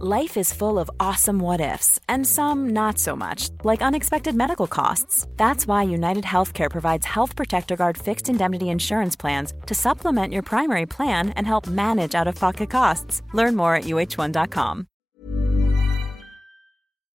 Life is full of awesome what ifs, and some not so much, like unexpected medical costs. That's why United Healthcare provides Health Protector Guard fixed indemnity insurance plans to supplement your primary plan and help manage out of pocket costs. Learn more at uh1.com.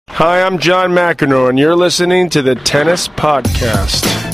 Hi, I'm John McEnroe, and you're listening to the Tennis Podcast.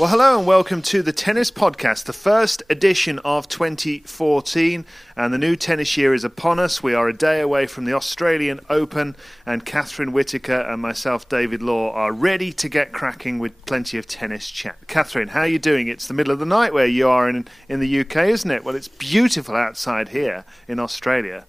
Well, hello and welcome to the Tennis Podcast, the first edition of 2014. And the new tennis year is upon us. We are a day away from the Australian Open, and Catherine Whitaker and myself, David Law, are ready to get cracking with plenty of tennis chat. Catherine, how are you doing? It's the middle of the night where you are in, in the UK, isn't it? Well, it's beautiful outside here in Australia.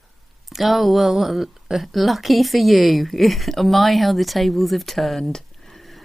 Oh, well, uh, lucky for you. My, how the tables have turned.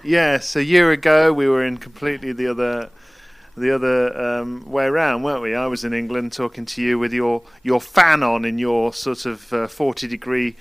Yes, a year ago we were in completely the other the other um, way around, weren't we? I was in England talking to you with your your fan on in your sort of uh, forty degree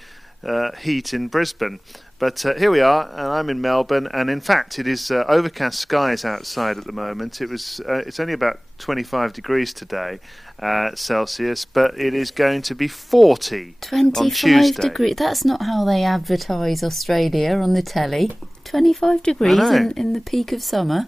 uh, heat in Brisbane. But uh, here we are, and I'm in Melbourne, and in fact, it is uh, overcast skies outside at the moment. It was uh, it's only about 25 degrees today, uh, Celsius, but it is going to be 40 25 degrees. That's not how they advertise Australia on the telly. 25 degrees in, in the peak of summer.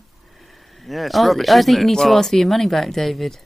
Yeah, it's Oh, rubbish. I think you need Well, to ask for your money back, David.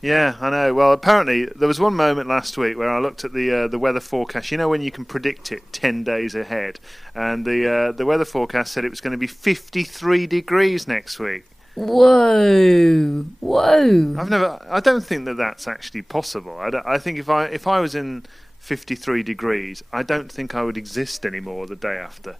Yeah, I know. Well, apparently there was one moment last week where I looked at the uh, the weather forecast. You know when you can predict it ten days ahead, and the uh, the weather forecast said it was going to be 53 degrees next week. Whoa, whoa! I've never. I don't think that that's actually possible. I, I think if I if I was in 53 degrees, I don't think I would exist anymore the day after.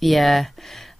Yeah,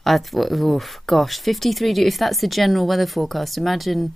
I th- oof, gosh, fifty-three. de- If that's the general weather forecast, imagine.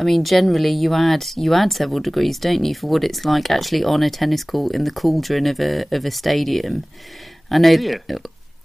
I mean, generally you add you add several degrees, don't you, for what it's like actually on a tennis court in the cauldron of a of a stadium. I know.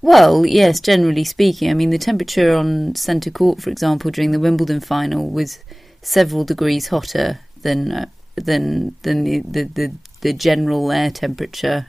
Well, yes, generally speaking. I mean, the temperature on centre court, for example, during the Wimbledon final was several degrees hotter than uh, than than the, the, the, the general air temperature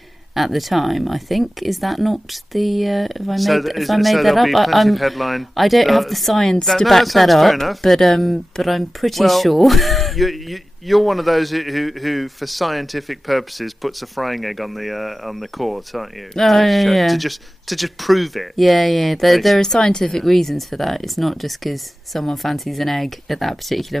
at the time. I think is that not the uh, if I made So that, if I made so that up, I, I'm headline- I don't Uh, have the science that- to no, back that that up, but um, but I'm pretty Well, sure. you, you, you're one of those who, who, who, for scientific purposes, puts a frying egg on the uh, on the court, aren't you? Oh, yeah, yeah. To just to just prove it. Yeah, yeah. There, there are scientific yeah. reasons for that. It's not just because someone fancies an egg at that particular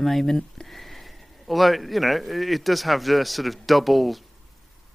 moment. Although you know, it does have the sort of double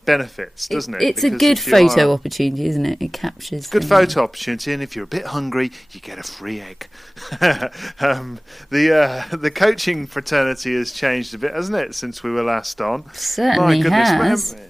benefits, doesn't it? It's a good you are- photo opportunity, isn't it? It captures. Good photo opportunity, and if you're a bit hungry, you get a free egg. um, the uh, the coaching fraternity has changed a bit, hasn't it, since we were last on? Certainly has. ma-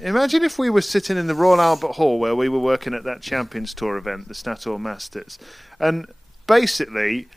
Imagine if we were sitting in the Royal Albert Hall where we were working at that Champions Tour event, the Statoil Masters, and basically.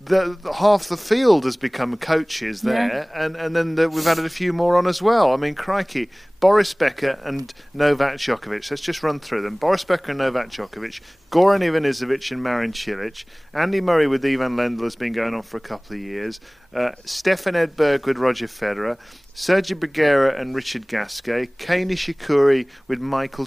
The, the half the field has become coaches there, and and then the, we've added a few more on as well. I mean, crikey, Boris Becker and Novak Djokovic. Let's just run through them. Boris Becker and Novak Djokovic, Goran Ivanisevic and Marin Cilic, Andy Murray with Ivan Lendl has been going on for a couple of years. Uh, Stefan Edberg with Roger Federer, Sergio Bruguera and Richard Gasquet, Kei Nishikori with Michael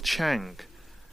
Chang.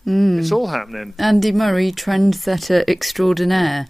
It's all happening. Andy Murray, trendsetter extraordinaire.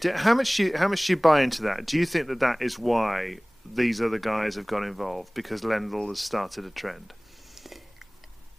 Do, how much do you, how much do you buy into that? Do you think that that is why these other guys have got involved because Lendl has started a trend?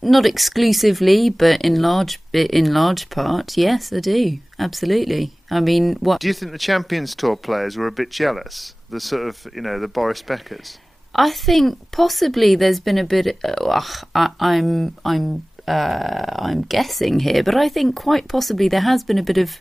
Not exclusively, but in large bit, in large part, yes, I do. Absolutely. I mean, what Do you think the Champions Tour players were a bit jealous? The sort of you know the Boris Beckers. I think possibly there's been a bit. Uh, I, I'm I'm uh, I'm guessing here, but I think quite possibly there has been a bit of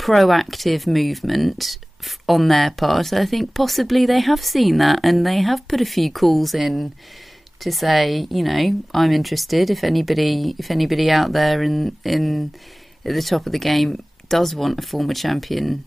proactive movement on their part. I think possibly they have seen that and they have put a few calls in to say, you know, I'm interested. If anybody, if anybody out there in in at the top of the game does want a former champion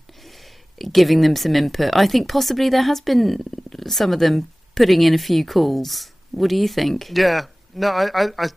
giving them some input. I think possibly there has been some of them putting in a few calls. What do you think? Yeah, no, I, I, I,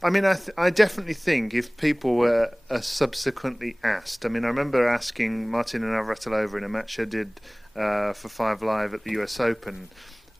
I mean, I, th- I definitely think if people were uh, subsequently asked, I mean, I remember asking Martina Navratilova in a match I did uh, for Five Live at the U.S. Open.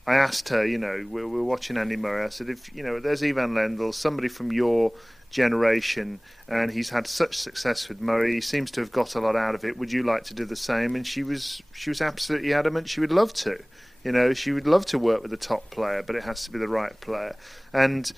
I asked her, you know, we we're watching Andy Murray. I said, if you know, there's Ivan Lendl, somebody from your generation, and he's had such success with Murray. He seems to have got a lot out of it. Would you like to do the same? And she was she was absolutely adamant. She would love to. You know, she would love to work with a top player, but it has to be the right player. And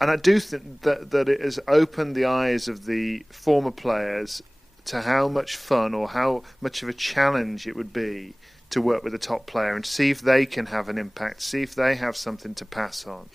and I do think that that it has opened the eyes of the former players to how much fun or how much of a challenge it would be to work with a top player and see if they can have an impact, see if they have something to pass on.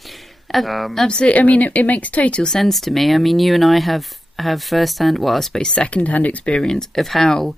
Um, Absolutely. I mean, it, it, makes total sense to me. I mean, you and I have have first hand, well, I suppose second hand experience of how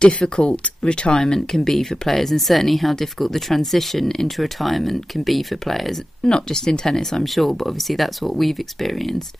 difficult retirement can be for players, and certainly how difficult the transition into retirement can be for players. Not just in tennis, I'm sure, but obviously that's what we've experienced.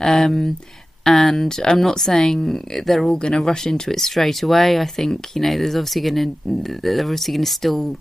Um, and I'm not saying they're all going to rush into it straight away. I think you know there's obviously going to they're obviously going to still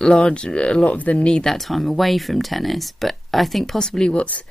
large a lot of them need that time away from tennis. But I think possibly what's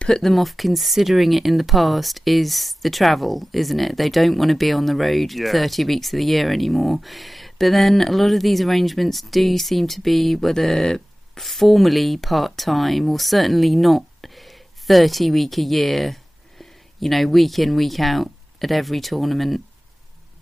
put them off considering it in the past is the travel, isn't it? They don't want to be on the road yeah. 30 weeks of the year anymore. But then a lot of these arrangements do seem to be whether formally part time or certainly not 30 week a year you know, week in, week out at every tournament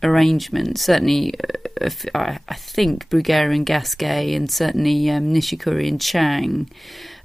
arrangement. Certainly, uh, I, I think Bruguera and Gasquet, and certainly um, Nishikori and Chang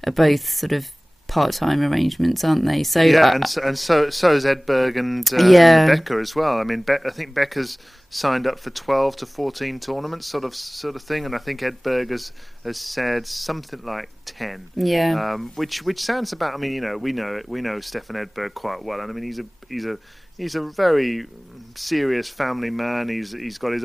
are both sort of part-time arrangements, aren't they? So yeah, uh, and so, and so so is Edberg and, uh, yeah. and Becker as well. I mean, Be- I think Becker's signed up for twelve to fourteen tournaments, sort of sort of thing, and I think Edberg has has said something like ten. Yeah, um, which which sounds about. I mean, you know, we know it, we know Stefan Edberg quite well, and I mean, he's a he's a he's a very serious family man. He's he's got his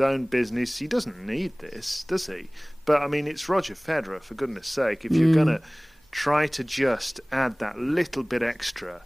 own business. He doesn't need this, does he? But I mean, it's Roger Federer, for goodness sake. If you're mm. gonna try to just add that little bit extra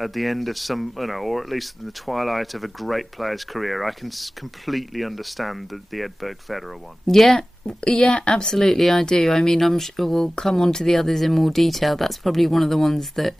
at the end of some, you know, or at least in the twilight of a great player's career, I can completely understand the, the Edberg Federer one. Yeah, yeah, absolutely, I do. I mean, I'm sure we'll come on to the others in more detail. That's probably one of the ones that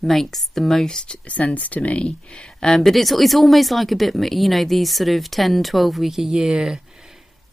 makes the most sense to me. Um, but it's it's almost like a bit, you know, these sort of 10, 12 week a year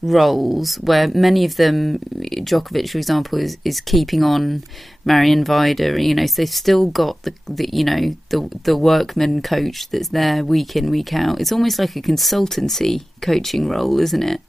roles where many of them, Djokovic, for example, is, is keeping on Marian Vajda. You know, so they've still got the, the you know the the workman coach that's there week in week out. It's almost like a consultancy coaching role, isn't it?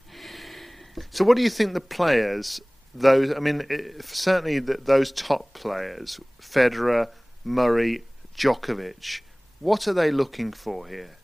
So, what do you think the players? Those, I mean, eh, certainly the, those top players, Federer, Murray, Djokovic. What are they looking for here?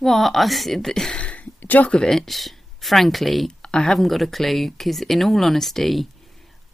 Well, I, Djokovic, frankly, I haven't got a clue because, in all honesty,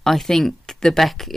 I think the Beck.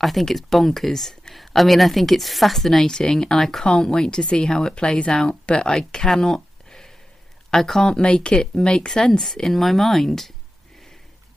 I think it's bonkers. I mean, I think it's fascinating, and I can't wait to see how it plays out. But I cannot, I can't make it make sense in my mind.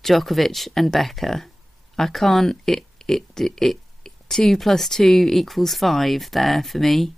Djokovic and Becker, I can't. It it it two plus two equals five there for me.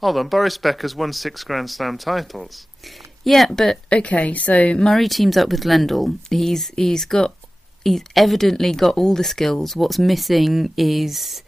Hold on, Boris Becker's won six Grand Slam titles. Yeah, but okay. So Murray teams up with Lendl. He's he's got he's evidently got all the skills. What's missing is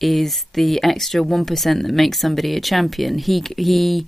is the extra one percent that makes somebody a champion. He he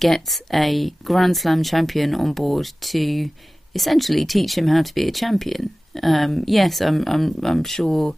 gets a Grand Slam champion on board to essentially teach him how to be a champion. Um, yes, I'm I'm I'm sure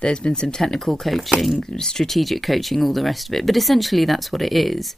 there's been some technical coaching, strategic coaching, all the rest of it, but essentially that's what it is.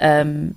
Um,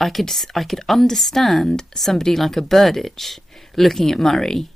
I could I could understand somebody like a Berdych looking at Murray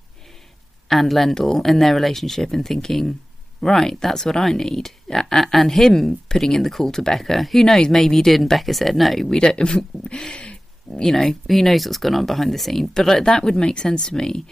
and Lendl and their relationship and thinking, right, that's what I need, and him putting in the call to Becker. Who knows? Maybe he did, and Becker said no. We don't. you know, who knows what's going on behind the scene? But that would make sense to me.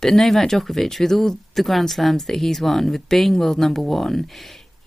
But Novak Djokovic, with all the Grand Slams that he's won, with being world number one,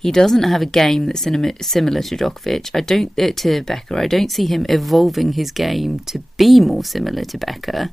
he doesn't have a game that's similar to Djokovic. I don't uh, to Becker. I don't see him evolving his game to be more similar to Becker.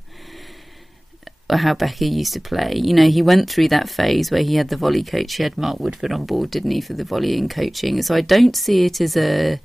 Or how Becker used to play. You know, he went through that phase where he had the volley coach. He had Mark Woodforde on board, didn't he, for the volleying coaching? So I don't see it as a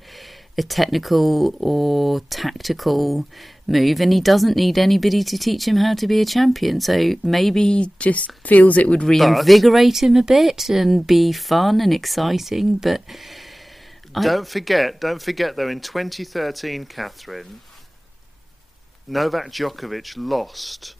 a technical or tactical move, and he doesn't need anybody to teach him how to be a champion. So maybe he just feels it would reinvigorate him a bit and be fun and exciting. But don't I... forget, don't forget though, in 2013, Catherine, Novak Djokovic lost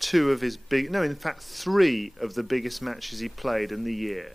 two of his big, no, in fact, three of the biggest matches he played in the year,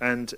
and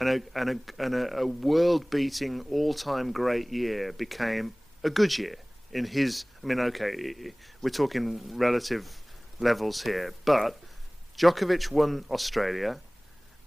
and a and a and a, a world-beating, all-time great year became a good year in his. I mean, okay, we're talking relative levels here, but Djokovic won Australia,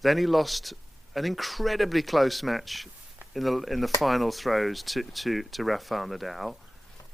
then he lost an incredibly close match in the in the final throes to to to Rafael Nadal.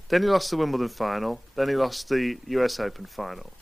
Then he lost the Wimbledon final. Then he lost the U.S. Open final.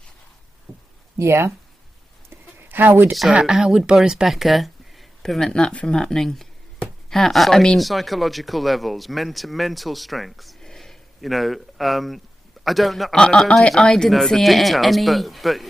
Yeah. How would so, how, how, would Boris Becker prevent that from happening? How psych- I mean, psychological levels, mental mental strength. You know, um, I don't know. I, mean, I, I don't exactly I didn't know see the details, any... but but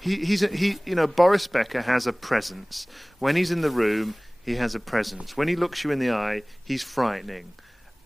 he, he's a, he. You know, Boris Becker has a presence when he's in the room. He has a presence. When he looks you in the eye, he's frightening.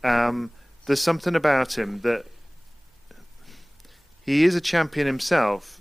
Um, there's something about him that he is a champion himself.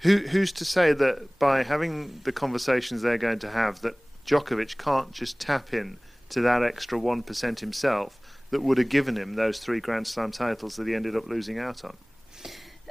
Who, who's to say that by having the conversations they're going to have, that Djokovic can't just tap in to that extra one percent himself that would have given him those three Grand Slam titles that he ended up losing out on?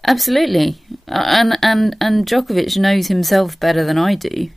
Absolutely, and and and Djokovic knows himself better than I do.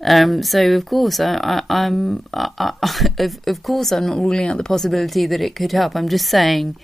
Um, so of course, I, am of, of, course I'm not ruling out the possibility that it could help. I'm just saying,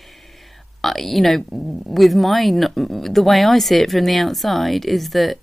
uh, you know, with my the way I see it from the outside is that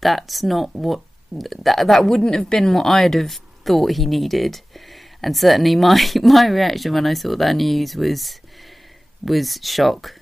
that's not what that that wouldn't have been what I'd have thought he needed, and certainly my my reaction when I saw that news was was shock,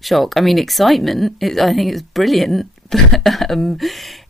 shock. I mean, excitement. It, I think it's brilliant, but um,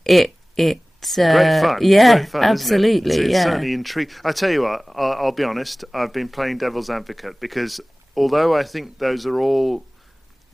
it it uh, great fun. Yeah, great fun, absolutely. It? It's, yeah. certainly intriguing. I tell you what, I'll, I'll, be honest. I've been playing devil's advocate because although I think those are all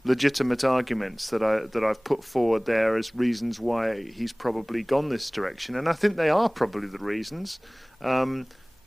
legitimate arguments that I that I've put forward there as reasons why he's probably gone this direction, and I think they are probably the reasons. Um,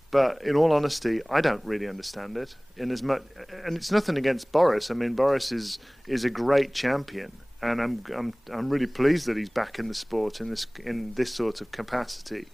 but in all honesty, I don't really understand it. In as much, and it's nothing against Boris. I mean, Boris is is a great champion, and I'm I'm I'm really pleased that he's back in the sport in this in this sort of capacity.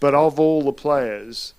But of all the players,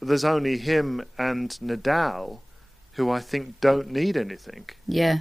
there's only him and Nadal who I think don't need anything. Yeah,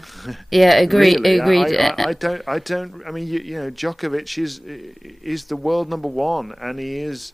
yeah, agreed, really. agreed. I, I, I, don't, I don't. I mean, you, you know, Djokovic is is the world number one, and he is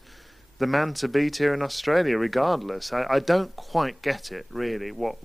the man to beat here in Australia, regardless. I, I don't quite get it really. What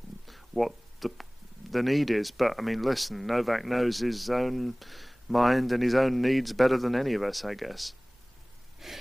what the need is. But I mean, listen, Novak knows his own mind and his own needs better than any of us, I guess.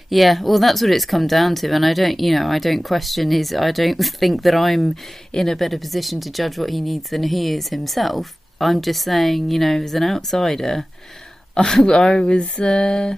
Yeah, well, that's what it's come down to, and I don't, you know, I don't question his. I don't think that I'm in a better position to judge what he needs than he is himself. I'm just saying, you know, as an outsider, I, I was uh,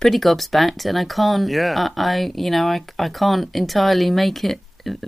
pretty gobsmacked, and I can't. Yeah. I, I, you know, I, I can't entirely make it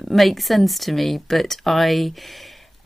make sense to me, but I,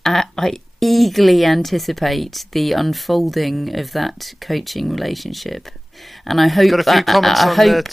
I, I eagerly anticipate the unfolding of that coaching relationship, and I hope I, I, I hope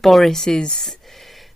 Boris is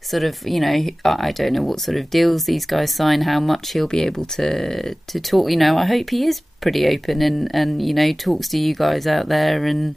sort of you know I don't know what sort of deals these guys sign, how much he'll be able to to talk. You know, I hope he is pretty open and and you know talks to you guys out there and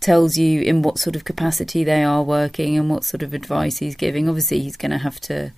tells you in what sort of capacity they are working and what sort of advice he's giving. Obviously, he's going to have to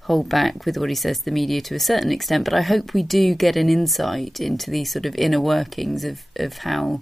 hold back with what he says to the media to a certain extent, but I hope we do get an insight into these sort of inner workings of, of how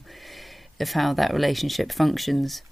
of how that relationship functions.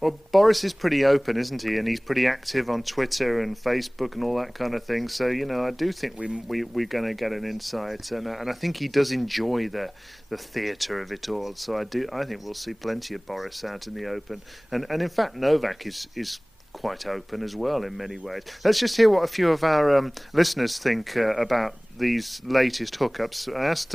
Well, Boris is pretty open, isn't he? And he's pretty active on Twitter and Facebook and all that kind of thing. So you know, I do think we we we're going to get an insight, and uh, and I think he does enjoy the the theatre of it all. So I do I think we'll see plenty of Boris out in the open, and and in fact Novak is is quite open as well in many ways. Let's just hear what a few of our um, listeners think uh, about these latest hookups. I asked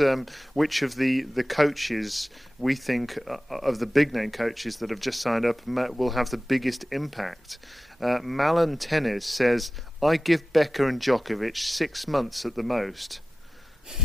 um, which of the, the coaches we think uh, of the big name coaches that have just signed up will have the biggest impact. Uh, Malin Tennis says, I give Becker and Djokovic six months at the most.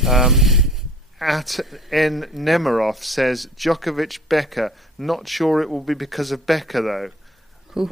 Um, at N Nemerov says Djokovic Becker. Not sure it will be because of Becker though,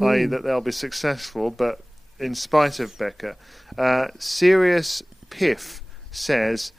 i.e. that they'll be successful, but in spite of Becker. Uh, Serious Piff says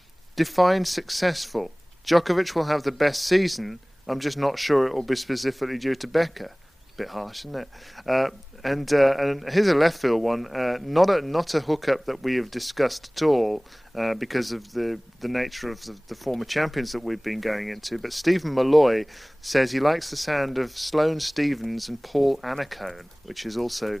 define successful. Djokovic will have the best season. I'm just not sure it will be specifically due to Becker. A bit harsh, isn't it? Uh, and uh, and here's a left field one. Uh, not a not a hookup that we have discussed at all uh, because of the the nature of the, the former champions that we've been going into. But Stephen Malloy says he likes the sound of Sloane Stevens and Paul Annacone, which has also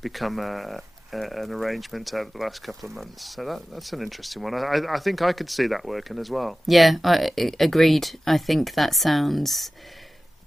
become a, Uh, an arrangement over the last couple of months. So that that's an interesting one. I, I think I could see that working as well. Yeah, I agreed. I think that sounds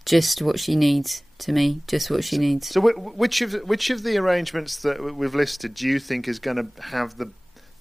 just what she needs to me. Just what she needs. So, which of which of the arrangements that we've listed do you think is going to have the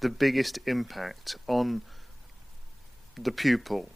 the biggest impact on the pupil?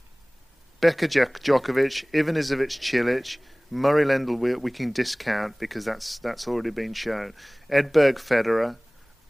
Becker Djok- Djokovic, Ivanisevic Cilic, Murray Lendl we, we can discount because that's that's already been shown. Edberg Federer,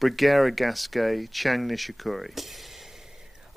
Bruguera Gasquet, Chang Nishikori.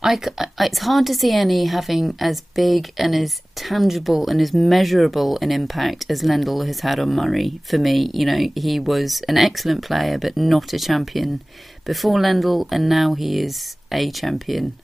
I I it's hard to see any having as big and as tangible and as measurable an impact as Lendl has had on Murray. For me, you know, he was an excellent player, but not a champion before Lendl, and now he is a champion,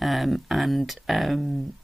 um, and um,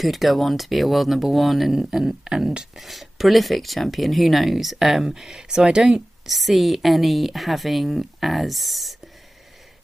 could go on to be a world number one and and and prolific champion. Who knows? Um, so I don't see any having as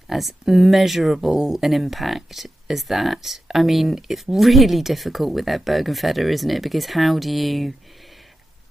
as measurable an impact as that. I mean, it's really difficult with Edberg and Federer, isn't it? Because how do you?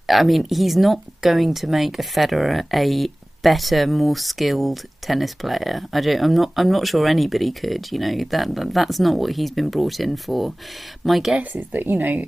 I mean, he's not going to make a Federer a better, more skilled tennis player. I don't. I'm not. I'm not sure anybody could. You know that, that that's not what he's been brought in for. My guess is that you know,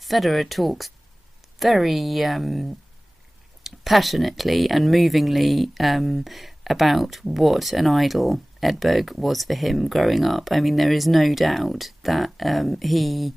Federer talks very um, passionately and movingly um, about what an idol Edberg was for him growing up. I mean, there is no doubt that um, he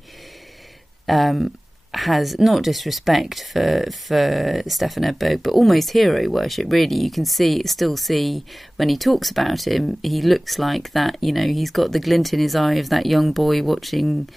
um, has not just respect for for Stefan Edberg, but almost hero worship. Really, you can see still see when he talks about him, he looks like that. You know, he's got the glint in his eye of that young boy watching.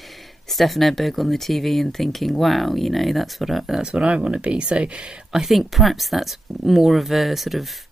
Stefan Edberg on the TV and thinking, "Wow, you know, that's what I, that's what I want to be." So, I think perhaps that's more of a sort of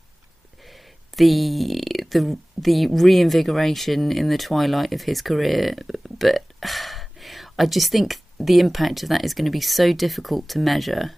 the the the reinvigoration in the twilight of his career. But I just think the impact of that is going to be so difficult to measure.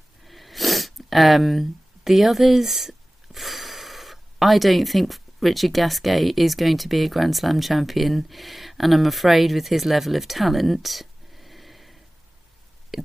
Um, the others, I don't think Richard Gasquet is going to be a Grand Slam champion, and I'm afraid with his level of talent,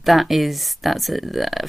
that is that's a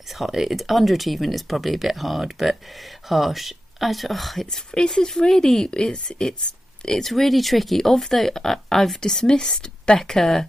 it's hard. It, underachievement is probably a bit hard, but harsh. I, oh, it's this is really it's it's it's really tricky. Of the I, I've dismissed Becker,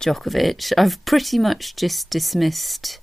Djokovic. I've pretty much just dismissed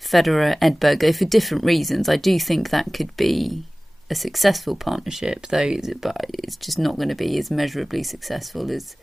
Federer, Edberg for different reasons. I do think that could be a successful partnership, though, but it's just not going to be as measurably successful as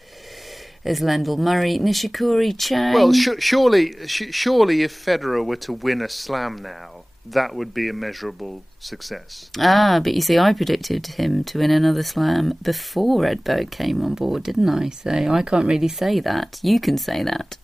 as Lendl Murray, Nishikori, Chang. Well, sh- surely, sh- surely, if Federer were to win a Slam now, that would be a measurable success. Ah, but you see, I predicted him to win another slam before Edberg came on board, didn't I? So I can't really say that. You can say that.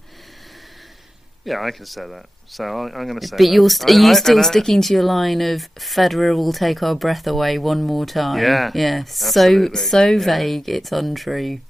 Yeah, I can say that. So I, I'm going to say. But that. you're st- I- are you I- still I- sticking to your line of Federer will take our breath away one more time? Yeah, yeah. So so yeah. vague, it's untrue.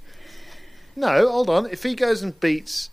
No, hold on. If he goes and beats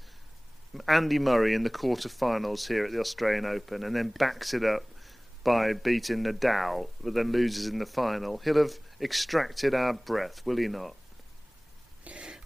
Andy Murray in the quarterfinals here at the Australian Open, and then backs it up by beating Nadal, but then loses in the final, he'll have extracted our breath, will he not?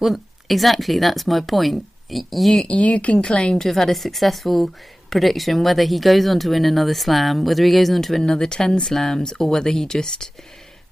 Well, exactly. That's my point. You you can claim to have had a successful prediction whether he goes on to win another slam, whether he goes on to another ten slams, or whether he just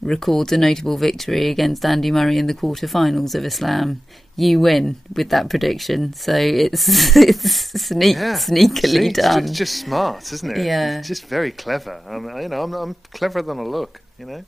records a notable victory against Andy Murray in the quarterfinals of a slam. You win with that prediction, so it's it's sneak, Yeah. sneakily it's done. It's just smart, isn't it? Yeah. It's just very clever. I'm, you know, I'm, I'm cleverer than I look. You know.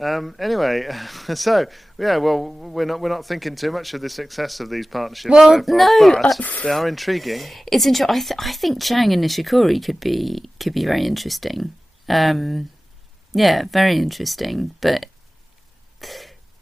Um, anyway, so yeah, well, we're not we're not thinking too much of the success of these partnerships. Well, so far, no, but uh, they are intriguing. It's interesting. I, th- I think Chang and Nishikori could be could be very interesting. Um, yeah, very interesting. But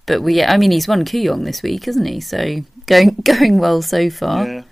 but we, I mean, he's won Kooyong this week, hasn't he? So going going well so far. Yeah.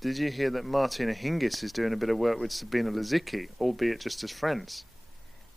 Did you hear that Martina Hingis is doing a bit of work with Sabine Lisicki, albeit just as friends?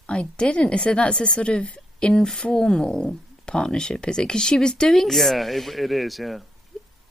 I didn't. So that's a sort of informal partnership, is it? Because she was doing. Yeah, it, it is. Yeah.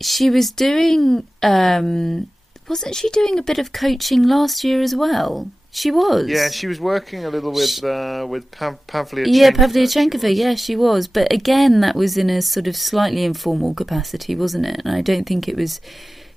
She was doing. um Wasn't she doing a bit of coaching last year as well? She was. Yeah, she was working a little with uh, with Pav- Pavlyuchenkova. Yeah, she Pavlyuchenkova, yeah, she was. But again, that was in a sort of slightly informal capacity, wasn't it? And I don't think it was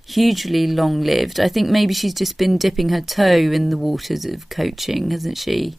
hugely long lived. I think maybe she's just been dipping her toe in the waters of coaching, hasn't she?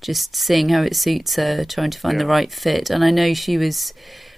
Just seeing how it suits her, trying to find the right fit. And I know she was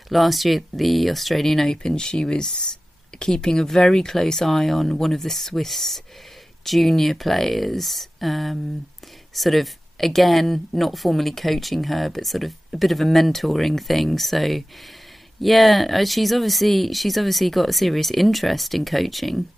last year at the Australian Open, she was keeping a very close eye on one of the Swiss junior players, um, sort of again not formally coaching her, but sort of a bit of a mentoring thing. So yeah, uh, she's obviously she's obviously got a serious interest in coaching.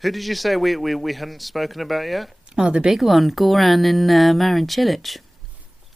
Who did you say we, we, we hadn't spoken about yet? Oh, the big one, Goran and uh, Marin Cilic.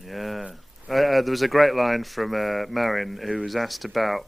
Yeah. Uh, uh, there was a great line from uh, Marin who was asked about,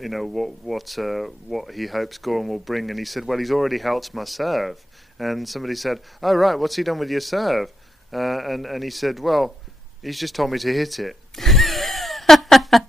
you know, what what uh, what he hopes Goran will bring, and he said, "Well, he's already helped my serve." And somebody said, "Oh, right, what's he done with your serve?" Uh, and and he said, "Well, he's just told me to hit it."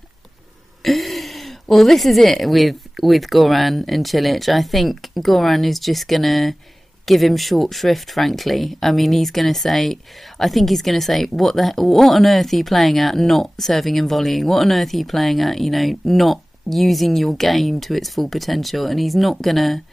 Well, this is it with with Goran and Cilic. I think Goran is just gonna give him short shrift. Frankly, I mean, he's gonna say, I think he's gonna say, what the what on earth are you playing at? Not serving and volleying. What on earth are you playing at? You know, not using your game to its full potential. And he's not gonna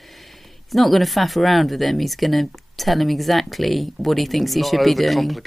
he's not gonna faff around with him. He's gonna tell him exactly what he thinks he should be doing.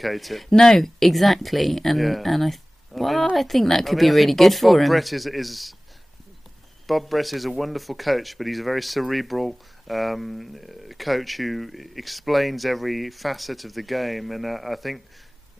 No, exactly. And Yeah. and I I well, mean- I think that I could mean, be really think good Bob, for Bob him. Brett is, is Bob Brett is a wonderful coach, but he's a very cerebral um, coach who explains every facet of the game. And uh, I think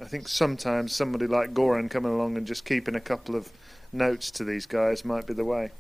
I think sometimes somebody like Goran coming along and just keeping a couple of notes to these guys might be the way.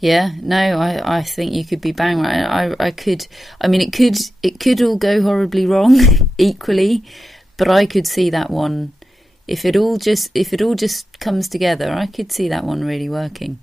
Yeah, no, I, I think you could be bang right. I, I could. I mean, it could, it could all go horribly wrong, equally, but I could see that one. If it all just, if it all just comes together, I could see that one really working.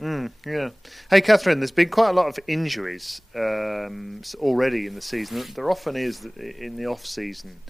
Mm, yeah. Hey, Catherine, there's been quite a lot of injuries um, already in the season. There often is in the off season,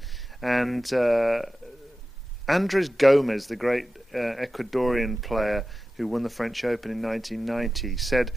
and uh, Andres Gomez, the great uh, Ecuadorian player who won the French Open in 1990, said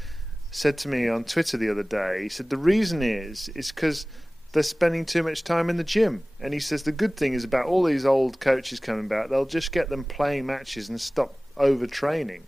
said to me on Twitter the other day. He said the reason is is because they're spending too much time in the gym, and he says the good thing is about all these old coaches coming back. They'll just get them playing matches and stop overtraining.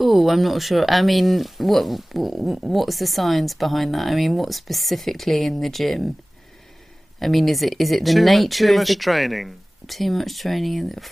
Oh, I'm not sure. I mean, what what's the science behind that? I mean, what specifically in the gym? I mean, is it is it the too, nature too of much the training. Too much training in the,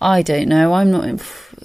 I don't know. I'm not in,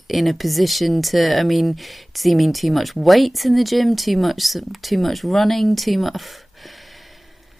in a position to. I mean, does he mean too much weights in the gym? Too much, too much running? Too much?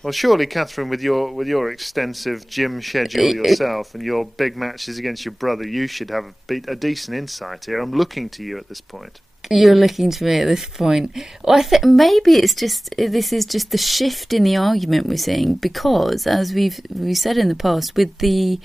Well, surely, Catherine, with your with your extensive gym schedule yourself and your big matches against your brother, you should have a, be- a decent insight here. I'm looking to you at this point. You're looking to me at this point. Well, I think maybe it's just this is just the shift in the argument we're seeing because, as we've we said in the past, with the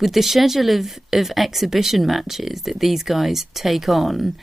with the schedule of, of exhibition matches that these guys take on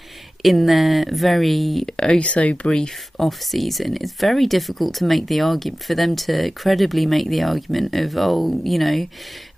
in their very oh so brief off season, it's very difficult to make the argument for them to credibly make the argument of oh you know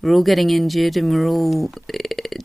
we're all getting injured and we're all uh,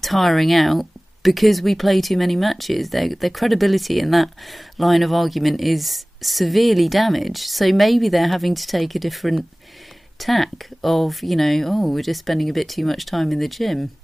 tiring out because we play too many matches. Their their credibility in that line of argument is severely damaged. So maybe they're having to take a different tack of you know oh we're just spending a bit too much time in the gym.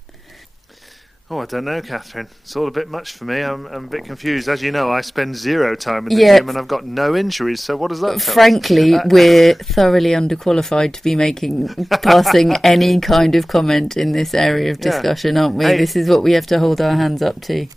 Oh, I don't know, Catherine. It's all a bit much for me. I'm, I'm a bit confused. As you know, I spend zero time in the Yeah. gym and I've got no injuries. So what does that? Frankly, we're thoroughly underqualified to be making passing any kind of comment in this area of Yeah. discussion, aren't we? Hey. This is what we have to hold our hands up to.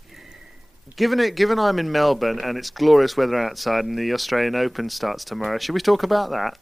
Given it, given I'm in Melbourne and it's glorious weather outside and the Australian Open starts tomorrow, should we talk about that?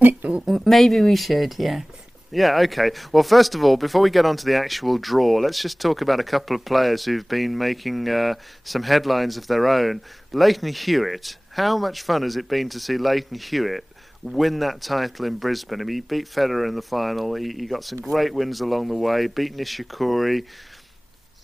Maybe we should, yes. Yeah, okay. Well, first of all, before we get on to the actual draw, let's just talk about a couple of players who've been making uh, some headlines of their own. Lleyton Hewitt. How much fun has it been to see Lleyton Hewitt win that title in Brisbane? I mean, he beat Federer in the final. He, he got some great wins along the way, beat Nishikori.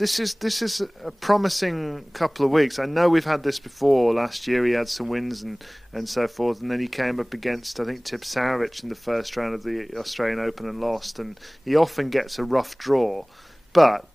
This is this is a promising couple of weeks. I know we've had this before. Last year he had some wins and, and so forth, and then he came up against I think Tipsarevic in the first round of the Australian Open and lost. And he often gets a rough draw, but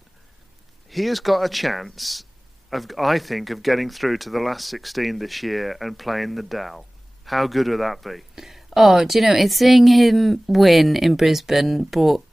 he has got a chance of I think of getting through to the last 16 this year and playing the Nadal. How good would that be? Oh, do you know, it's seeing him win in Brisbane brought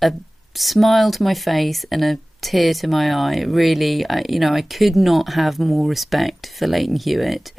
a smile to my face and a tear to my eye. Really, I, you know, I could not have more respect for Lleyton Hewitt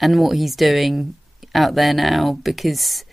and what he's doing out there now because,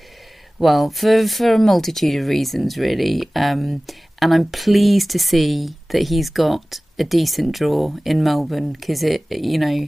well, for for a multitude of reasons, really. Um, and I'm pleased to see that he's got a decent draw in Melbourne because it, you know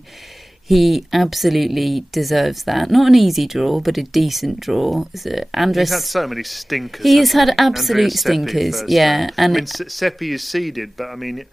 he absolutely deserves that. Not an easy draw, but a decent draw. Andres, He's had so many stinkers. He has had he? absolute stinkers, yeah, and- I mean, Seppi is seeded, but I mean,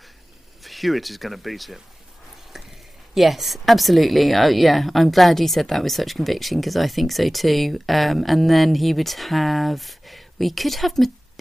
Hewitt is going to beat him. Yes, absolutely. Uh, yeah, I'm glad you said that with such conviction because I think so too. Um, and then he would have, we could have,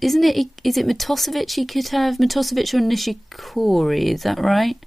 isn't it? Is it Matosevic? He could have Matosevic or Nishikori. Is that right?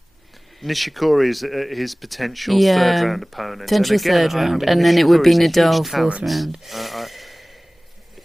Nishikori is uh, his potential Yeah, third round opponent. potential and again, third I- I round, mean, and then it would be Nishikori's a huge Nadal fourth round. Uh, I,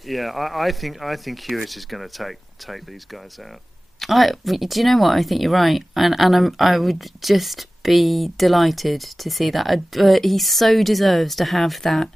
yeah, I, I think I think Hewitt is going to take take these guys out. I do you know what? I think you're right, and and I'm, I would just be delighted to see that. Uh, he so deserves to have that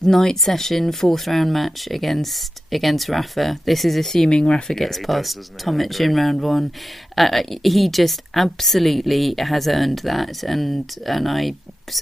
night session fourth round match against against Rafa. This is assuming Rafa Yeah, gets past? I Tomic in round one. Uh, he just absolutely has earned that, and and I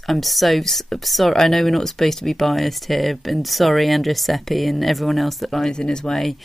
I'm so sorry. I know we're not supposed to be biased here, and sorry, Andres Seppi and everyone else that lies in his way,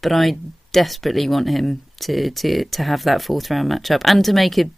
but I desperately want him to, to, to have that fourth round match up and to make it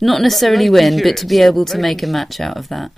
not necessarily win, but to be able to make a match out of that.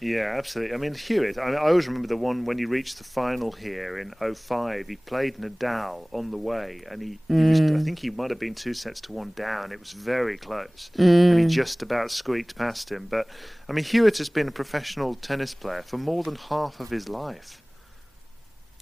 Yeah, absolutely. I mean, Hewitt, I, mean, I always remember the one when he reached the final here in 05. He played Nadal on the way, and he, he was, I mm. think he might have been two sets to one down. It was very close, and he mm. just about squeaked past him. But, I mean, Hewitt has been a professional tennis player for more than half of his life.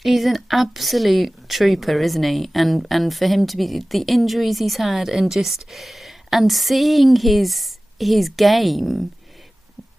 He's an absolute trooper, isn't he? And and for him to be the injuries he's had and just and seeing his his game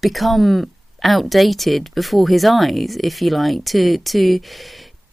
become outdated before his eyes, if you like, to to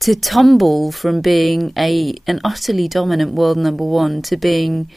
to tumble from being a an utterly dominant world number one to being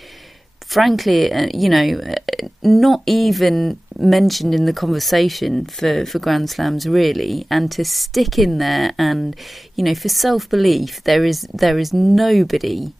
frankly, uh, you know, uh, not even mentioned in the conversation for, for Grand Slams really, and to stick in there and, you know, for self belief, there is there is nobody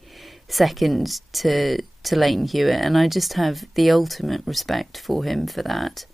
second to to Lleyton Hewitt, and I just have the ultimate respect for him for that.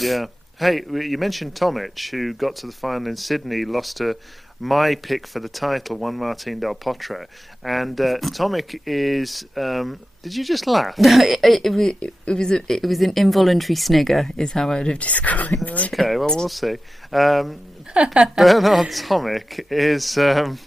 Yeah. Hey, you mentioned Tomic, who got to the final in Sydney, lost to my pick for the title, Juan Martin Del Potro. And uh, Tomic is. Um, did you just laugh? it, it, was- it was a, it was an involuntary snigger, is how I would have described. it. Okay, well, we'll see. Um, Bernard Tomic is um,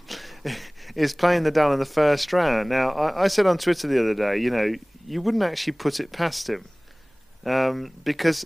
is playing the down in the first round. Now, I, I said on Twitter the other day, you know, you wouldn't actually put it past him um, because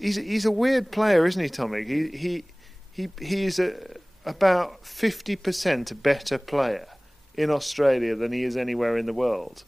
he's he's a weird player, isn't he, Tomic? He he he he's a about fifty percent a better player in Australia than he is anywhere in the world.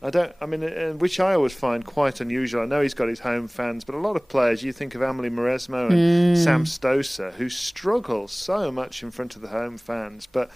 I don't. I mean, uh, which I always find quite unusual. I know he's got his home fans, but a lot of players, you think of Amelie Mauresmo and Sam Stosur, who struggle so much in front of the home fans. But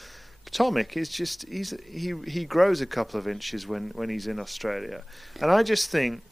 Tomic is just he's he he grows a couple of inches when when he's in Australia, and I just think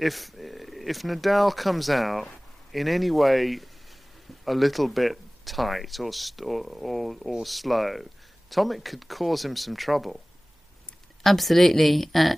if if Nadal comes out in any way a little bit tight or or, or or slow, Tomic could cause him some trouble. Absolutely. Uh,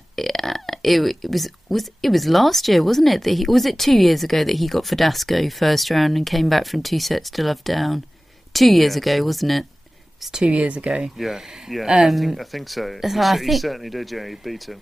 it, it was was it was last year, wasn't it? That he was it two years ago that he got Verdasco first round and came back from two sets to love down. Two years Yes. ago, wasn't it? It was two years ago. Yeah, yeah, Um, I think I think so. He, I think- certainly did. Yeah, he beat him.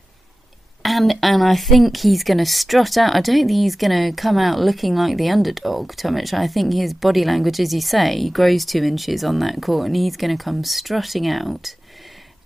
And and I think he's going to strut out. I don't think he's going to come out looking like the underdog, Tomic. I think his body language, as you say, grows two inches on that court, and he's going to come strutting out.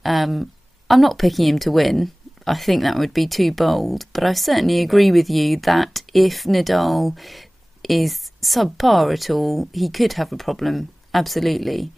Um, I'm not picking him to win. I think that would be too bold, but I certainly agree with you that if Nadal is subpar at all, he could have a problem. Absolutely.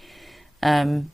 Um,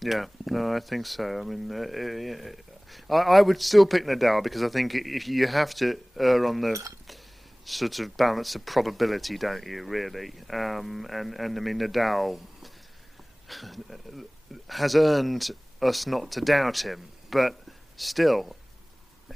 Yeah, no, I think so. I mean, uh, uh, I, I would still pick Nadal because I think if you have to err on the sort of balance of probability, don't you? Really, um, and and I mean Nadal has earned us not to doubt him, but still,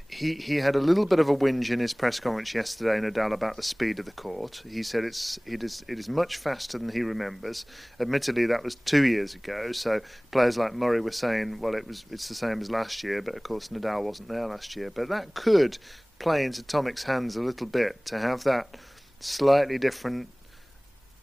he he had a little bit of a whinge in his press conference yesterday, Nadal, about the speed of the court. He said it's it is it is much faster than he remembers. Admittedly, that was two years ago. So players like Murray were saying, well, it was it's the same as last year, but of course Nadal wasn't there last year. But that could play into Tomic's hands a little bit to have that slightly different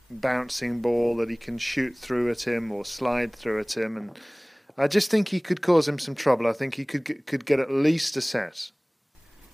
bouncing ball that he can shoot through at him or slide through at him and I just think he could cause him some trouble. I think he could get, could get at least a set.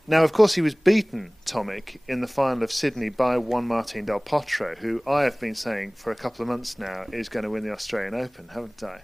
Now, of course, he was beaten, Tomic, in the final of Sydney by Juan Martin Del Potro, who I have been saying for a couple of months now is going to win the Australian Open, haven't I?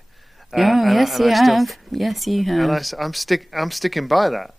Uh, oh, yes, you have. yes, you have. And I, am stick, I'm sticking by that.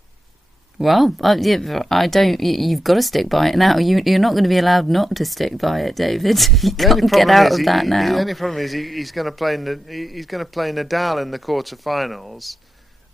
Well, uh, I, I don't. You've got to stick by it now. You, are not going to be allowed not to stick by it, David. You can't get out of he, that now. The only problem is he, he's going to play. He's going to play Nadal in the quarterfinals,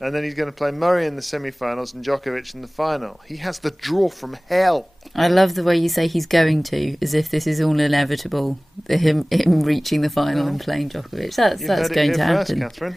and then he's going to play Murray in the semi-finals and Djokovic in the final. He has the draw from hell. I love the way you say he's going to, as if this is all inevitable. Him, him reaching the final and playing Djokovic. That's you that's going to happen. First, Catherine.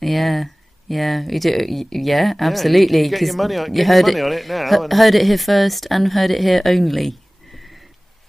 Yeah. Yeah, we do. Yeah, absolutely. Yeah, you, money on, you heard it, on it now. Heard it here first and heard it here only.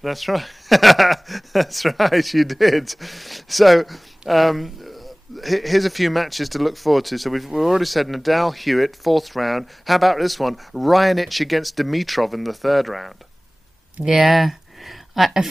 That's right. That's right. You did. So um, here's a few matches to look forward to. So we've, we've already said Nadal, Hewitt, fourth round. How about this one? Raonic against Dimitrov in the third round. Yeah, I,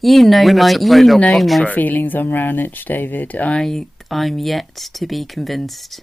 you know my you know my feelings on Raonic, David. I I'm yet to be convinced.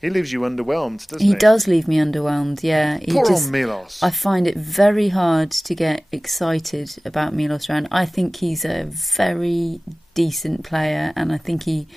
He leaves you underwhelmed, doesn't he? He does leave me underwhelmed. Yeah, he Poor just, Milos. I find it very hard to get excited about Milos Raonic. I think he's a very decent player, and I think he,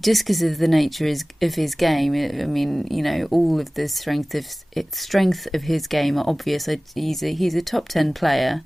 just because of the nature is, of his game, I mean, you know, all of the strength of strength of his game are obvious. He's a, he's a top ten player.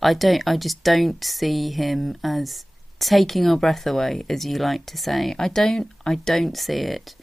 I don't. I just don't see him as taking our breath away, as you like to say. I don't. I don't see it.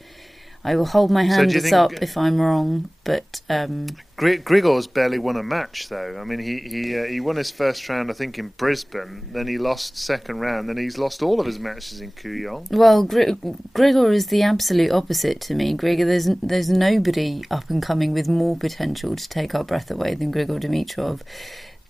I will hold my hands so up if I'm wrong, but um, Grigor's barely won a match though. I mean, he he uh, he won his first round, I think, in Brisbane. Then he lost second round. Then he's lost all of his matches in Kooyong. Well, Gr- Grigor is the absolute opposite to me. Grigor, there's there's nobody up and coming with more potential to take our breath away than Grigor Dimitrov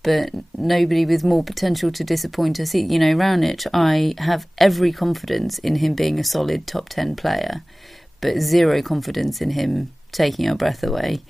but nobody with more potential to disappoint us. You know, Raonic, I have every confidence in him being a solid top 10 player, but zero confidence in him taking our breath away.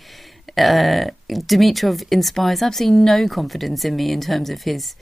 Uh, Dimitrov inspires absolutely no confidence in me in terms of his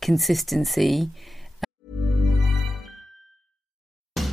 consistency.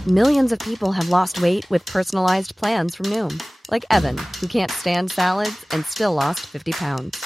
Millions of people have lost weight with personalized plans from Noom, like Evan, who can't stand salads and still lost 50 pounds.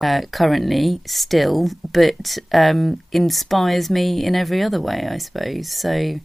uh, currently still, but um, inspires me in every other way, I suppose. So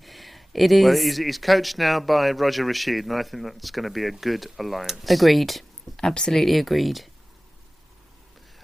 it is. Well, he's, he's coached now by Roger Rasheed, and I think that's going to be a good alliance. Agreed. Absolutely agreed.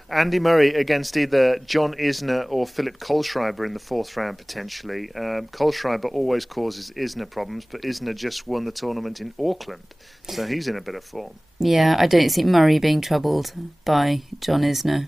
Andy Murray against either John Isner or Philip Kohlschreiber in the fourth round potentially. Um, Kohlschreiber always causes Isner problems, but Isner just won the tournament in Auckland, so he's in a bit of form. Yeah, I don't see Murray being troubled by John Isner.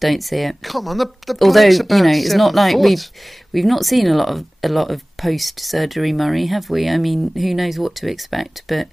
Don't see it. Come on, the, the Although you know, it's not like foot. we've we've not seen a lot of a lot of post surgery Murray, have we? I mean, who knows what to expect? But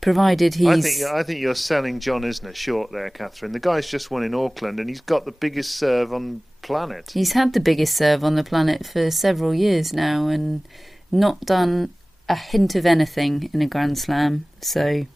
provided he's I think I think you're selling John Isner short there, Catherine. The guy's just won in Auckland, and he's got the biggest serve on planet. He's had the biggest serve on the planet for several years now and not done a hint of anything in a Grand Slam. So,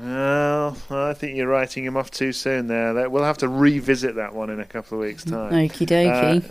Well, I think you're writing him off too soon there. We'll have to revisit that one in a couple of weeks' time. okie dokie. Uh,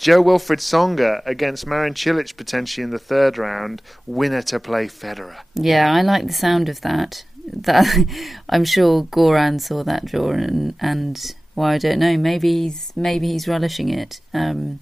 Jo-Wilfried Tsonga against Marin Cilic potentially in the third round. Winner to play Federer. yeah, I like the sound of that. That I'm sure Goran saw that draw and and well, I don't know. Maybe he's maybe he's relishing it. Um,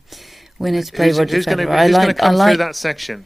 winner to play who's Roger who's Federer. going to I like. come I like through that section?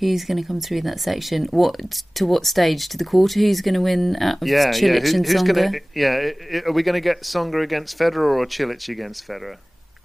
who's going to come through that section. What to what stage? To the quarter? Who's going to win out of Yeah, yeah. Cilic Who's, and who's going to? Yeah, are we going to get Songa against Federer or Cilic against Federer?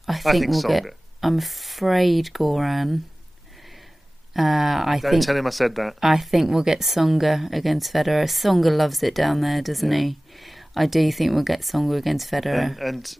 I I think think we'll Tsonga. get. I'm afraid Goran. Uh, I Don't think tell him I said that. I think we'll get Tsonga against Federer. Tsonga loves it down there, doesn't Yeah. he? I do think we'll get Tsonga against Federer. And, and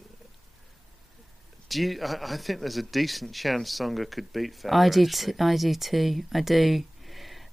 do you? I, I think there's a decent chance Tsonga could beat Federer. I do. T- I do too. I do.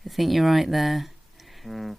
I think you're right there. Hmm.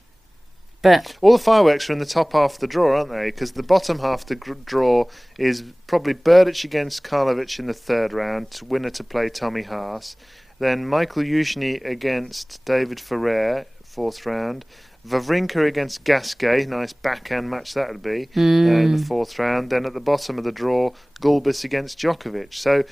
But All the fireworks are in the top half of the draw, aren't they? Because the bottom half of the gr- draw is probably Berdych against Karlovic in the third round, winner to play Tommy Haas. Then Michael Youzhny against David Ferrer, fourth round. Wawrinka against Gasquet, nice backhand match that would be uh, in Hmm. the fourth round. Then at the bottom of the draw, Gulbis against Djokovic. So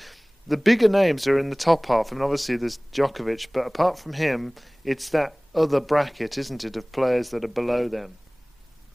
the bigger names are in the top half. I mean, obviously there's Djokovic, but apart from him, it's that other bracket, isn't it, of players that are below them.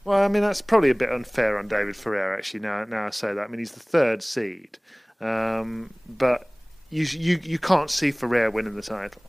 Well, I mean that's probably a bit unfair on David Ferrer actually. Now, now I say that. I mean he's the third seed, um, but you you you can't see Ferrer winning the title.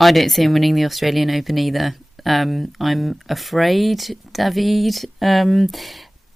I don't see him winning the Australian Open either. Um, I'm afraid, David. Um,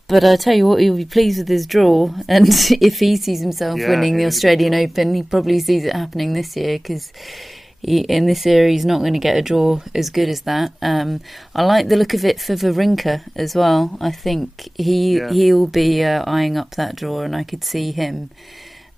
but I tell you what, he'll be pleased with his draw, and if he sees himself Yeah, winning the Australian Open, he probably sees it happening this year because. He, in this area he's not going to get a draw as good as that. Um, I like the look of it for Wawrinka as well. I think he Yeah. he'll be uh, eyeing up that draw, and I could see him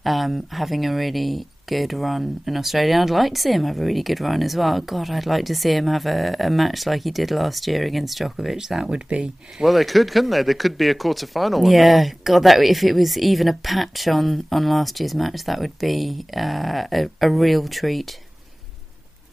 um, having a really good run in Australia. I'd like to see him have a really good run as well. God, I'd like to see him have a, a match like he did last year against Djokovic. That would be Well, they could, couldn't they? There could be a quarter final one. yeah. God, that if it was even a patch on on last year's match, that would be uh, a, a real treat.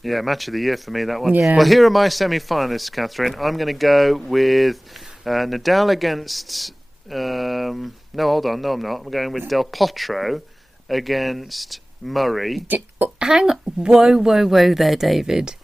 Yeah, match of the year for me that one. Yeah. Well, here are my semi-finalists, Catherine. I'm going to go with uh, Nadal against. Um, no, hold on. No, I'm not. I'm going with Del Potro against Murray. D- oh, hang on. Whoa, whoa, whoa there, David.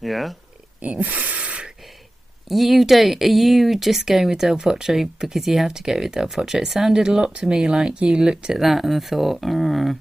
Yeah. You don't. Are you just going with Del Potro because you have to go with Del Potro? It sounded a lot to me like you looked at that and thought, oh,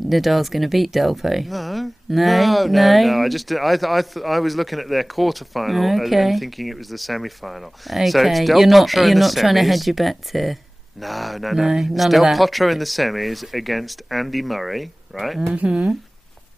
Nadal's going to beat Delpo. No. No, no, no, no. I just I th- I, th- I was looking at their quarterfinal and- Okay. and thinking it was the semi-final. Okay, So it's you're not. You're not trying to hedge your bets here. No, no, no. No, It's Del. Potro in the semis against Andy Murray, right? Mm-hmm.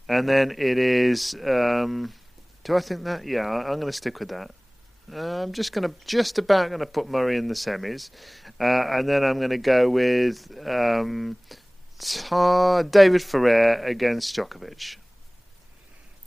And then it is. Um, do I think that? Yeah, I'm going to stick with that. Uh, I'm just going to just about going to put Murray in the semis, uh, and then I'm going to go with um, Ta- David Ferrer against Djokovic.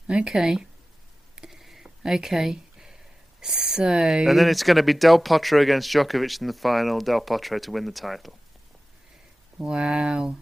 Okay. Okay. So. And then it's going to be Del Potro against Djokovic in the final. Del Potro to win the title. Wow.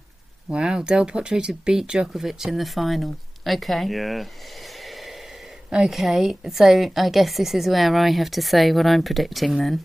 Wow. Del Potro to beat Djokovic in the final. Okay. Yeah. Okay. So I guess this is where I have to say what I'm predicting then.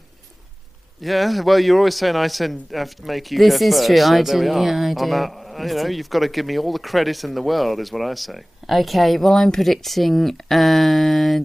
Yeah, well, you're always saying I send, have to make you. Go. This is first, true, so I do, yeah, I do. out- you know, you've got to give me all the credit in the world, is what I say. Okay. Well, I'm predicting uh,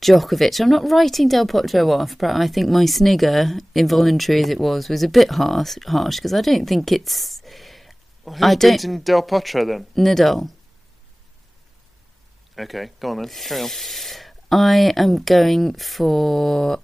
Djokovic. I'm not writing Del Potro off, but I think my snigger, involuntary as it was, was a bit harsh harsh because I don't think it's Well, who's I don't- beating Del Potro then? Nadal. Okay, go on then. Carry on. I am going for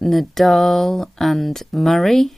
Nadal and Murray.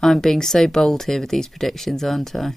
I'm being so bold here with these predictions, aren't I?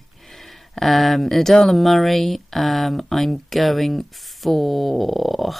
Um, Nadal and Murray. Um, I'm going for.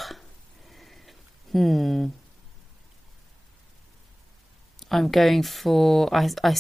Hmm. I'm going for. I, I,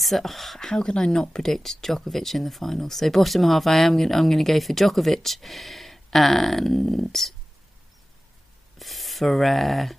how can I not predict Djokovic in the final? So bottom half, I am. I'm going to go for Djokovic and Ferrer.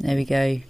There we go.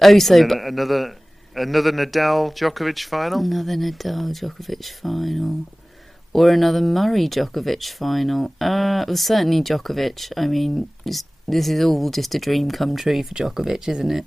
Oh, so another another Nadal Djokovic final. Another Nadal Djokovic final, or another Murray Djokovic final. Uh, well, certainly Djokovic. I mean, this is all just a dream come true for Djokovic, isn't it?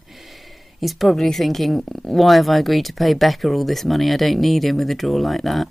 he's probably thinking, why have I agreed to pay Becker all this money? I don't need him with a draw like that.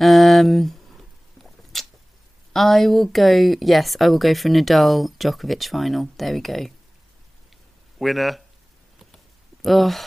Um, I will go, yes, I will go for Nadal Djokovic final. There we go. Winner? Oh,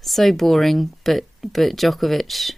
so boring, but but Djokovic.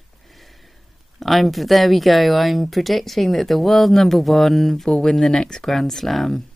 I'm there. We go. I'm predicting that the world number one will win the next Grand Slam.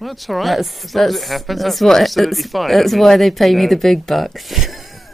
Well, that's all right. That's, as that's, happens, that's, that's what, absolutely that's, fine. That's I mean, why they pay me know, the big bucks.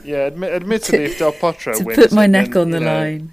yeah, admi- admittedly, to, if Del Potro to wins, put my neck then, on the know, line.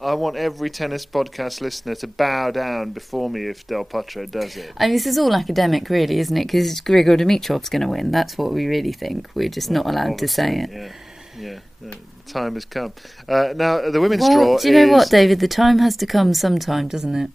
I want every tennis podcast listener to bow down before me if Del Potro does it. I mean, this is all academic, really, isn't it? Because Grigor Dimitrov's going to win. That's what we really think. We're just well, not allowed to say it. Yeah, yeah. time has come. Uh, now, the women's well, draw. Do you know is... what, David? The time has to come sometime, doesn't it?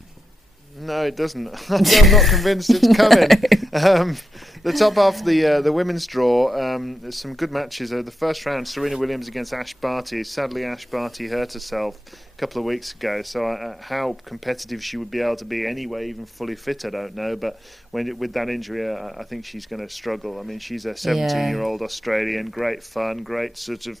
No, it doesn't. I'm not convinced it's coming. um, the top half of the uh, the women's draw, um, there's some good matches. Uh, the first round, Serena Williams against Ash Barty. Sadly, Ash Barty hurt herself a couple of weeks ago. So uh, how competitive she would be able to be anyway, even fully fit, I don't know. But when with that injury, uh, I think she's going to struggle. I mean, she's a 17-year-old yeah. Australian, great fun, great sort of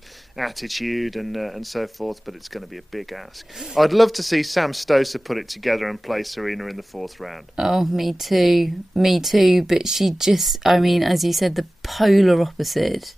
attitude, and uh, and so forth. But it's going to be a big ask. I'd love to see Sam Stosur put it together and play Serena in the fourth round. Oh, me too, me too. But she just, I mean, as you said, the polar opposite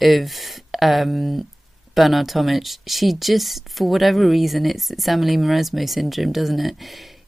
of. Um, Bernard Tomic, she just, for whatever reason, it's, Amelie Mauresmo syndrome, doesn't it?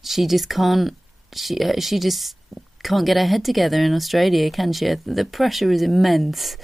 She just can't, she uh, she just can't get her head together in Australia, can she? The pressure is immense,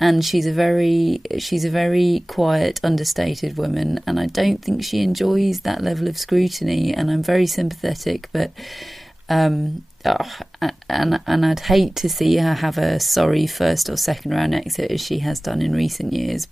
and she's a very she's a very quiet, understated woman, and I don't think she enjoys that level of scrutiny. And I'm very sympathetic, but. Um, oh, and and I'd hate to see her have a sorry first or second round exit as she has done in recent years.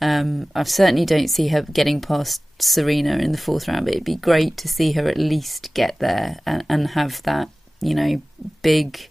Um, I certainly don't see her getting past Serena in the fourth round, but it'd be great to see her at least get there and, and have that, you know, big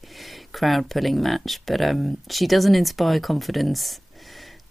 crowd pulling match. But um, she doesn't inspire confidence,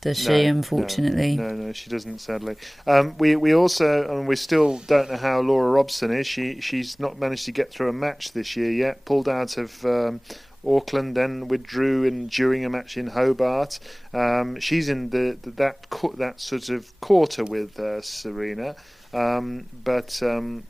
does she? unfortunately, no, no, no, she doesn't. Sadly, um, we we also and we still don't know how Laura Robson is. She she's not managed to get through a match this year yet. Pulled out of um, Auckland, then withdrew in, during a match in Hobart. Um, she's in the, the, that that sort of quarter with uh, Serena, um, but um,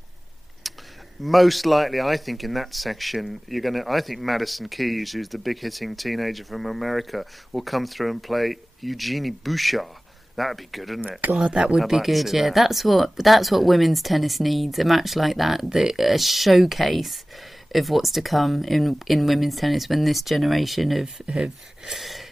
most likely, I think in that section, you're going to. I think Madison Keys, who's the big hitting teenager from America, will come through and play Eugenie Bouchard. That'd be good, wouldn't it? God, that would I'd be like good. Yeah, that. that's what that's what women's tennis needs. A match like that, the, a showcase of what's to come in in women's tennis when this generation have have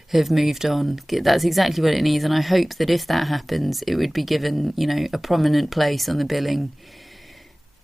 have moved on. That's exactly what it needs, and I hope that if that happens, it would be given you know a prominent place on the billing,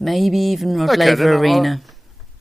maybe even Rod okay, Laver Arena.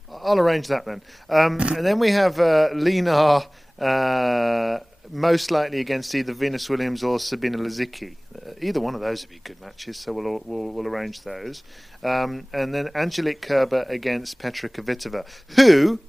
I'll, I'll, arrange that then, um, and then we have uh, Li Na. Uh, most likely against either Venus Williams or Sabine Lisicki. Uh, either one of those would be good matches, so we'll we'll, we'll arrange those. Um, and then Angelique Kerber against Petra Kvitova, who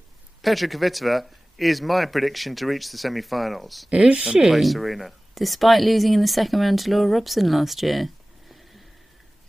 Petra Kvitova is my prediction to reach the semi-finals. Is she? Play Serena, despite losing in the second round to Laura Robson last year.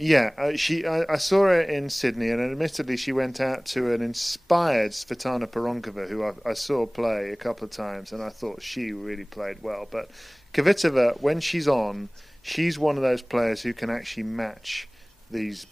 Yeah, uh, she. I, I, saw her in Sydney, and admittedly, she went out to an inspired Svetlana Pironkova, who I, I, saw play a couple of times, and I thought she really played well. But Kvitova, when she's on, she's one of those players who can actually match these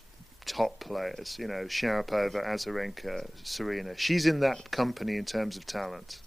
top players. You know, Sharapova, Azarenka, Serena. She's in that company in terms of talent.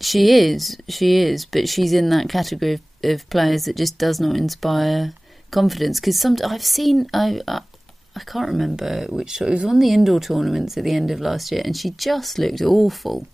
She is, she is, but she's in that category of, of players that just does not inspire confidence because some I've seen I, I, I can't remember which it was one of the indoor tournaments at the end of last year, and she just looked awful.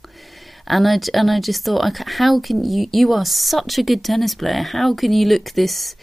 and I and I just thought, how can you? You are such a good tennis player. How can you look this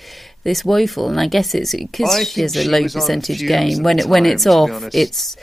this woeful? And I guess it's because she has a low percentage game. When it when time, it's off, it's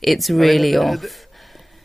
it's I mean, really off.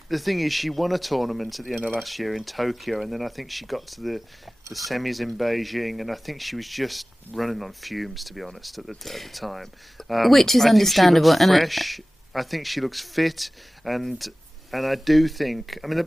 The- thing is, she won a tournament at the end of last year in Tokyo, and then I think she got to the, the semis in Beijing, and I think she was just running on fumes, to be honest, at the, at the time. Um, Which is I think she understandable, and I- fresh. I think she looks fit, and and I do think. I mean, uh,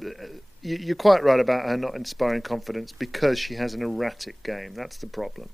you- you're quite right about her not inspiring confidence because she has an erratic game. That's the problem.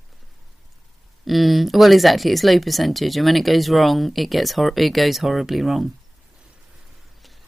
Mm, well, exactly. It's low percentage, and when it goes wrong, it gets hor- it goes horribly wrong.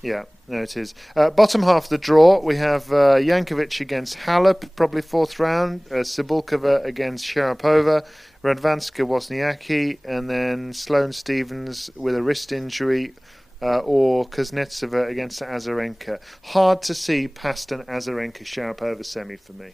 Yeah, no, it is. Uh, bottom half of the draw, we have uh, Jankovic against Halep, probably fourth round. Uh, Cibulkova against Sharapova. Radwanska Wozniacki, and then Sloane Stevens with a wrist injury, uh, or Kuznetsova against Azarenka. Hard to see past an Azarenka Sharapova semi for me.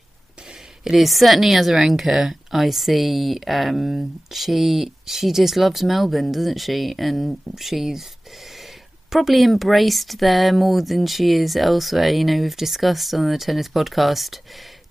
It is certainly Azarenka. I see. Um, she she just loves Melbourne, doesn't she? And she's probably embraced there more than she is elsewhere. You know, we've discussed on the tennis podcast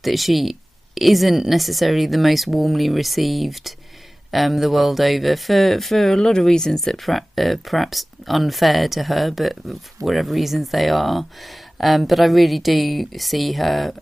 that she isn't necessarily the most warmly received um, the world over for for a lot of reasons that per, uh, perhaps unfair to her, but whatever reasons they are. Um, but I really do see her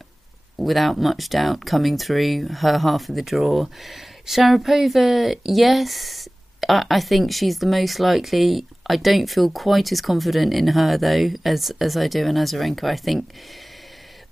without much doubt coming through her half of the draw. Sharapova, yes, I, I think she's the most likely. I don't feel quite as confident in her though as as I do in Azarenka. I think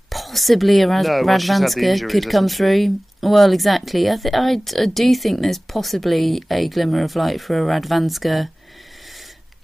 possibly a Rad- No, well, she's had the Radwanska injuries, could come through. Well, exactly. I, th- I, d- I do think there's possibly a glimmer of light for a Radwanska.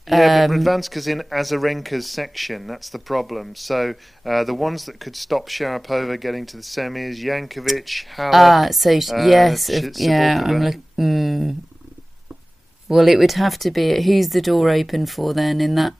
Yeah, but Um, Radwanska's in Azarenka's section. That's the problem. So uh, the ones that could stop Sharapova getting to the semis, Jankovic, Halep. Ah, so uh, yes, yeah. I'm. Mm. Well, it would have to be. Who's the door open for then? In that,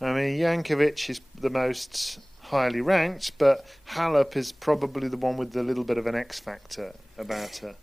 I mean, Jankovic is the most highly ranked, but Halep is probably the one with the little bit of an X factor about her.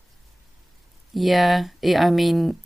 yeah. I mean,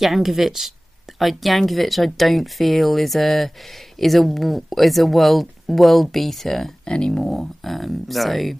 Jankovic. I Jankovic. I don't feel is a is a is a world world beater anymore. Um, No. So.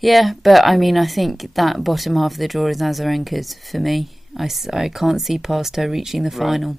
Yeah, but I mean, I think that bottom half of the draw is Azarenka's for me. I, I can't see past her reaching the Right. final.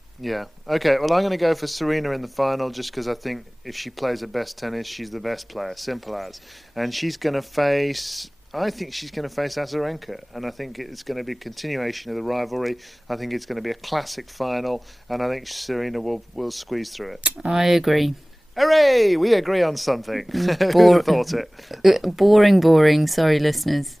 Yeah. Okay. Well, I'm going to go for Serena in the final just because I think if she plays her best tennis, she's the best player. Simple as. And she's going to face. I think she's going to face Azarenka, and I think it's going to be a continuation of the rivalry. I think it's going to be a classic final, and I think Serena will will squeeze through it. I agree. Hooray! We agree on something. Have thought it? Uh, boring, boring. Sorry, listeners.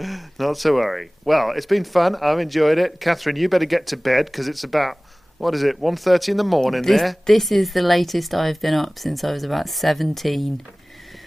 Not to worry. Well, it's been fun. I've enjoyed it. Catherine, you better get to bed because it's about what is it, 1.30 in the morning This, there. this is the latest I've been up since I was about 17.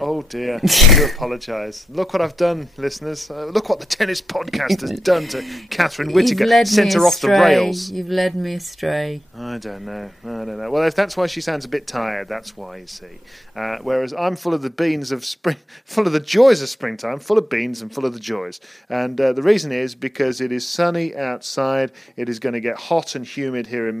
Oh dear, I do apologise. Look what I've done, listeners. Uh, look what the tennis podcast has done to Catherine Whitaker. led Sent her off the rails. You've led me astray. I don't know. I don't know. Well, if that's why she sounds a bit tired, that's why you see. Uh, whereas I'm full of the beans of spring, full of the joys of springtime, full of beans and full of the joys. And uh, the reason is because it is sunny outside. It is going to get hot and humid here in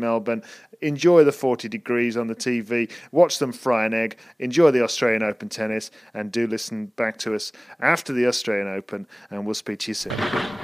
Melbourne. Enjoy the 40 degrees on the TV. Watch them fry an egg. Enjoy the Australian Open tennis, and do listen back to us after the Australian Open. And we'll speak to you soon.